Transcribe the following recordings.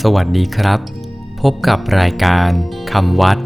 สวัสดีครับ พบกับรายการคำวัด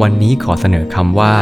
วันนี้ขอเสนอคำว่า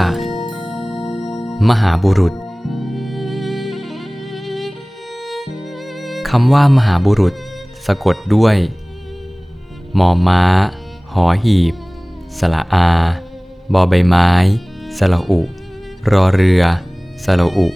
มหาบุรุษคำว่ามหาบุรุษ สะกดด้วย มอม้า หอหีบสระอา บอใบไม้สระอุ รอเรือสระอุ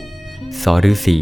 สอฤษี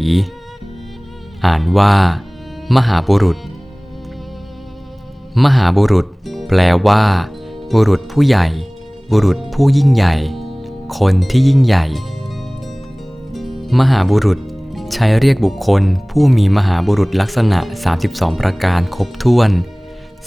อ่านว่า มหาบุรุษ มหาบุรุษ แปลว่า บุรุษผู้ใหญ่ บุรุษผู้ยิ่งใหญ่ คนที่ยิ่งใหญ่ มหาบุรุษใช้เรียกบุคคลผู้มีมหาบุรุษลักษณะ 32 ประการครบถ้วน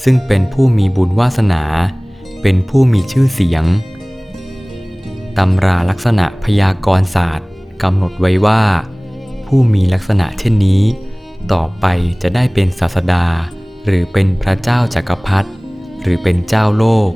ซึ่งเป็นผู้มีบุญวาสนา เป็นผู้มีชื่อเสียงตำราลักษณะพยากรณศาสตร์กำหนดไว้ว่า ผู้มีลักษณะเช่นนี้ ต่อไปจะได้เป็นศาสดา หรือเป็นพระเจ้าจักรพรรดิหรือเป็นเจ้าโลก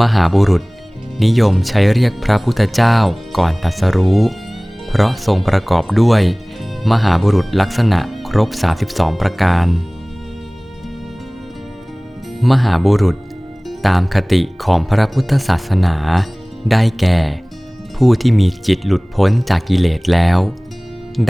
มหาบุรุษนิยมใช้เรียกพระพุทธเจ้าก่อนตัสรู้ เพราะทรงประกอบด้วย มหาบุรุษลักษณะครบ 32 ประการ มหาบุรุษตามคติของพระพุทธศาสนา ได้แก่ ผู้ที่มีจิตหลุดพ้นจากกิเลสแล้ว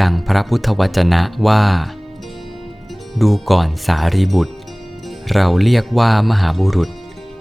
ดังพระพุทธวจนะว่า ดูก่อนสารีบุตร เราเรียกว่ามหาบุรุษ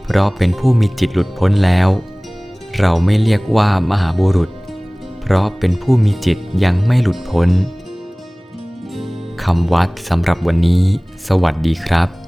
เพราะเป็นผู้มีจิตหลุดพ้นแล้ว เราไม่เรียกว่ามหาบุรุษ เพราะเป็นผู้มีจิตยังไม่หลุดพ้นคำวัดสำหรับวันนี้ สวัสดีครับ